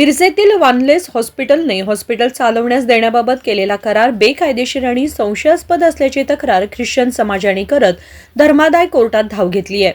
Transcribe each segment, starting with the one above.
मिरजेतील वानलेस हॉस्पिटलने हॉस्पिटल चालवण्यास देण्याबाबत केलेला करार बेकायदेशीर आणि संशयास्पद असल्याची तक्रार ख्रिश्चन समाजाने करत धर्मादाय कोर्टात धाव घेतली आहे.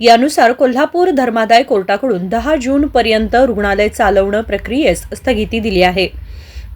यानुसार कोल्हापूर धर्मादाय कोर्टाकडून दहा जून पर्यंत रुग्णालय चालवणं प्रक्रियेस स्थगिती दिली आहे.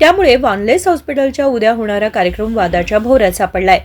त्यामुळे वानलेस हॉस्पिटलच्या उद्या होणारा कार्यक्रम वादाच्या भोवऱ्यात सापडलाय.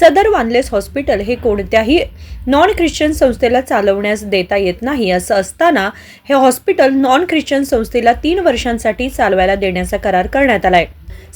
सदर वानलेस हॉस्पिटल हे कोणत्याही नॉन ख्रिश्चन संस्थेला चालवण्यास देता येत नाही असं असताना हे हॉस्पिटल नॉन ख्रिश्चन संस्थेला तीन वर्षांसाठी चालवायला देण्याचा करार करण्यात आलाय.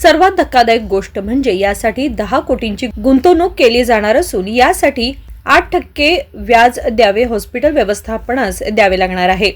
सर्वात धक्कादायक गोष्ट म्हणजे यासाठी दहा कोटींची गुंतवणूक केली जाणार असून यासाठी आठ टक्के व्याज द्यावे हॉस्पिटल व्यवस्थापनास द्यावे लागणार आहे.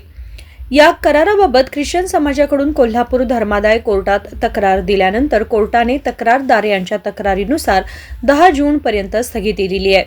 या कराराबाबत ख्रिश्चन समाजाकडून कोल्हापूर धर्मादाय कोर्टात तक्रार दिल्यानंतर कोर्टाने तक्रारदार यांच्या तक्रारीनुसार दहा जूनपर्यंत स्थगिती दिली आहे.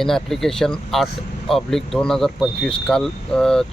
एन ॲप्लिकेशन आठ ऑब्लिक दोन हजार पंचवीस काल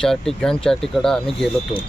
चार्टी जॉईंट चार्टीकडं आम्ही गेलो होतो.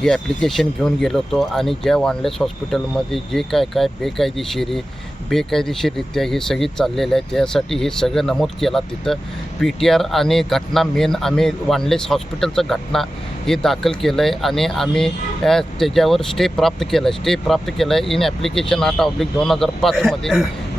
ही ॲप्लिकेशन घेऊन गेलो होतो आणि ज्या वानलेस हॉस्पिटलमध्ये जे काय काय बेकायदेशीरी बेकायदेशीररित्या ही सगळी चाललेलं आहे त्यासाठी हे सगळं नमूद केला तिथं. पी टी आर आणि घटना मेन आम्ही वानलेस हॉस्पिटलचं घटना हे दाखल केलं आहे आणि आम्ही त्याच्यावर स्टे प्राप्त केला आहे स्टे प्राप्त केला आहे इन ॲप्लिकेशन आठ ऑब्लिक दोन हजार पाचमध्ये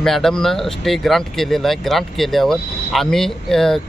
मॅडमनं स्टे ग्रांट केलेला आहे. ग्रांट केल्यावर आम्ही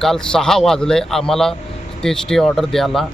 काल सहा वाजले आम्हाला ते स्टे ऑर्डर द्यायला.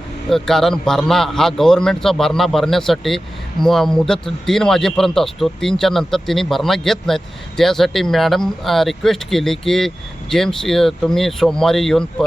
कारण भरणा हा गव्हर्मेंटचा भरणा भरण्यासाठी मु मुदत तीन वाजेपर्यंत असतो. तीनच्या नंतर तिने भरणा घेत नाहीत. त्यासाठी मॅडम रिक्वेस्ट केली की जेम्स तुम्ही सोमवारी येऊन प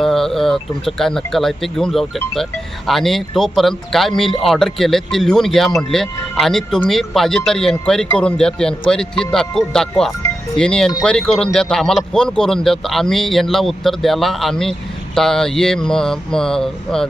तुमचं काय नक्कल आहे ते घेऊन जाऊ शकता. आणि तोपर्यंत काय मी ऑर्डर केले ते लिहून घ्या म्हटले आणि तुम्ही पाहिजे तर एन्क्वायरी करून द्यात एन्क्वायरी ती दाखव दाखवा. यांनी एन्क्वायरी करून द्यात. आम्हाला फोन करून द्यात. आम्ही यांना उत्तर द्यायला आम्ही ता म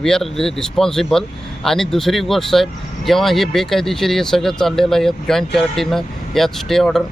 वी आर रिस्पॉन्सिबल आणि दुसरी गोष्ट साहेब जेव्हा हे बेकायदेशीर हे सगळं चाललेलं आहे जॉईंट चॅरिटीनं यात स्टे ऑर्डर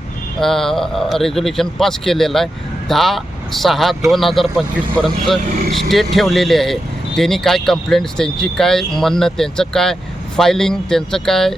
रेझोल्युशन पास केलेलं आहे दहा सहा दोन हजार पंचवीसपर्यंत स्टे ठेवलेले आहे. त्यांनी काय कंप्लेंट्स त्यांची काय म्हणणं त्यांचं काय फायलिंग त्यांचं काय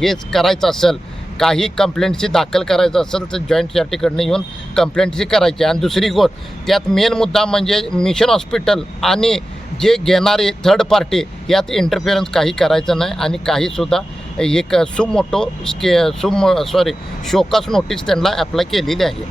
हेच करायचं असेल काही कंप्लेंटची दाखल करायचं असेल तर जॉईंट चार्टीकडनं येऊन कंप्लेंटची करायची. आणि दुसरी गोष्ट त्यात मेन मुद्दा म्हणजे मिशन हॉस्पिटल आणि जे घेणारे थर्ड पार्टी यात इंटरफिअरन्स काही करायचं नाही. आणि काहीसुद्धा एक सुमोटो स्के सुम सॉरी शोकास नोटीस त्यांना अप्लाय केलेली आहे.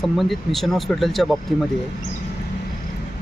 संबंधित मिशन हॉस्पिटलच्या बाबतीमध्ये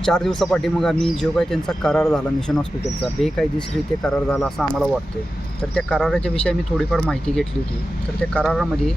चार दिवसापाठीमग आम्ही जो काही त्यांचा करार झाला मिशन हॉस्पिटलचा बेकायदेशीरित्या करार झाला असं आम्हाला वाटतंय. तर त्या कराराच्या विषयी मी थोडीफार माहिती घेतली होती. तर त्या करारामध्ये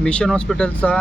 मिशन हॉस्पिटलचा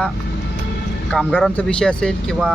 कामगारांचा विषय असेल किंवा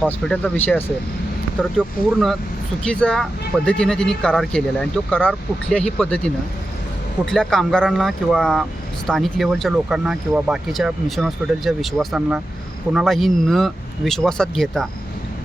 हॉस्पिटलचा विषय असेल तर तो पूर्ण चुकीच्या पद्धतीनं तिने करार केलेला आहे. आणि तो करार कुठल्याही पद्धतीनं कुठल्या कामगारांना किंवा स्थानिक लेवलच्या लोकांना किंवा बाकीच्या मिशन हॉस्पिटलच्या विश्वासांना कुणालाही न विश्वासात घेता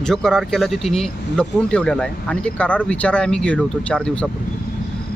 जो करार केला तो तिने लपवून ठेवलेला आहे. आणि ते करार विचाराय आम्ही गेलो होतो चार दिवसापूर्वी.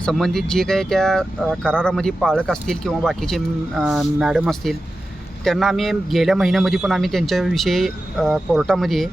संबंधित जे काही त्या करारामध्ये पालक असतील किंवा बाकीचे मॅडम असतील त्यांना आम्ही गेल्या महिन्यामध्ये पण आम्ही त्यांच्याविषयी कोर्टामध्ये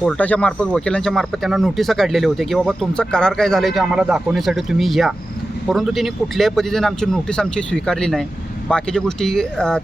कोर्टाच्या मार्फत वकिलांच्या मार्फत त्यांना नोटिसा काढलेले होते की बाबा तुमचा करार काय झाला आहे ते आम्हाला दाखवण्यासाठी तुम्ही या. परंतु तिने कुठल्याही पद्धतीने आमची नोटीस आमची स्वीकारली नाही. बाकीच्या गोष्टी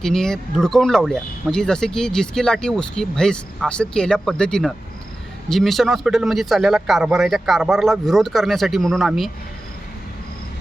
तिने धुडकावून लावल्या. म्हणजे जसे की जिसकी लाटी उसकी भैस असं केल्या पद्धतीनं जी मिशन हॉस्पिटलमध्ये चाललेला कारभार आहे त्या कारभाराला विरोध करण्यासाठी म्हणून आम्ही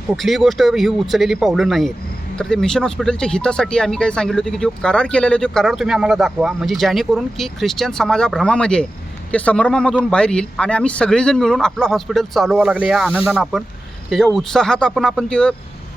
कुठलीही गोष्ट ही उचललेली पावलं नाही आहेत. तर ते मिशन हॉस्पिटलच्या हितासाठी आम्ही काय सांगितलं होतं की जो करार केलेला आहे तो करार तुम्ही आम्हाला दाखवा. म्हणजे जेणेकरून की ख्रिश्चन समाजा भ्रमामध्ये आहे. ते संभ्रमामधून बाहेर येईल आणि आम्ही सगळेजण मिळून आपला हॉस्पिटल चालवावं लागले या आनंदानं आपण त्याच्या उत्साहात आपण आपण ते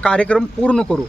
कार्यक्रम पूर्ण करू.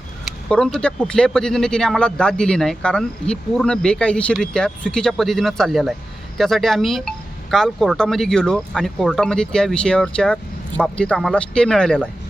परंतु त्या कुठल्याही पद्धतीने तिने आम्हाला दाद दिली नाही कारण ही पूर्ण बेकायदेशीररित्या चुकीच्या पद्धतीनं चाललेला आहे. त्यासाठी आम्ही काल कोर्टामध्ये गेलो आणि कोर्टामध्ये त्या विषयावरच्या बाबतीत आम्हाला स्टे मिळालेला आहे.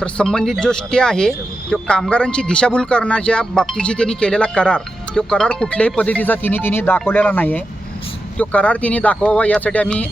तर संबंधित जो स्टे आहे तो कामगारांची दिशाभूल करण्याच्या बाबतीत जी त्यांनी केलेला करार तो करार कुठल्याही पद्धतीचा तिने तिने दाखवलेला नाही आहे तो करार तिने दाखवावा यासाठी आम्ही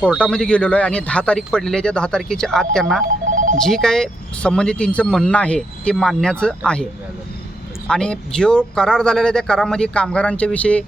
कोर्टामध्ये गेलेलो आहे आणि दहा तारीख पडलेली आहे. त्या दहा तारखेच्या आत त्यांना जी काय संबंधितींचं म्हणणं आहे ते मानण्याचं आहे. आणि जो करार झालेला आहे त्या करारामध्ये कामगारांच्या विषयी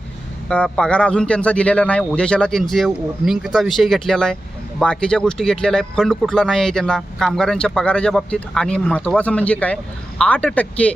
पगार अजून त्यांचा दिलेला नाही. उद्याच्याला त्यांचे ओपनिंगचा विषय घेतलेला आहे. बाकीच्या गोष्टी घेतलेल्या आहे फंड कुठला नाही आहे त्यांना. कामगारांच्या पगाराच्या बाबतीत आणि महत्त्वाचं म्हणजे काय? आठ टक्के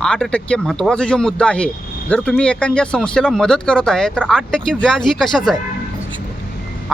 आठ टक्के महत्त्वाचा जो मुद्दा आहे जर तुम्ही एखाद्या संस्थेला मदत करत आहे तर आठ टक्के व्याज ही कशाचं आहे?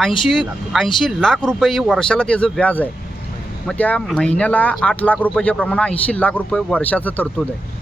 ऐंशी ऐंशी लाख रुपये ही वर्षाला त्याचं व्याज आहे. मग त्या महिन्याला आठ लाख रुपयाच्या प्रमाणात ऐंशी लाख रुपये वर्षाचं तरतूद आहे.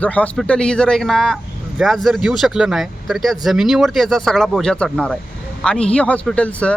जर हॉस्पिटल ही जर एक ना व्याज जर देऊ शकलं नाही तर त्या जमिनीवर त्याचा सगळा बोजा चढणार आहे. आणि ही हॉस्पिटलचं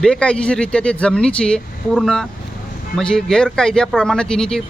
बेकायदेशीररित्या ते जमिनीची पूर्ण म्हणजे गैरकायद्याप्रमाणे तिने ती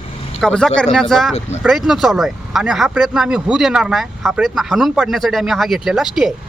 कब्जा करण्याचा. प्रयत्न चालू आहे. आणि हा प्रयत्न आम्ही होऊ देणार नाही. हा प्रयत्न हाणून पाडण्यासाठी आम्ही हा घेतलेला स्टे आहे.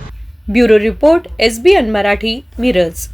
Bureau report S B N Marathi Miraj.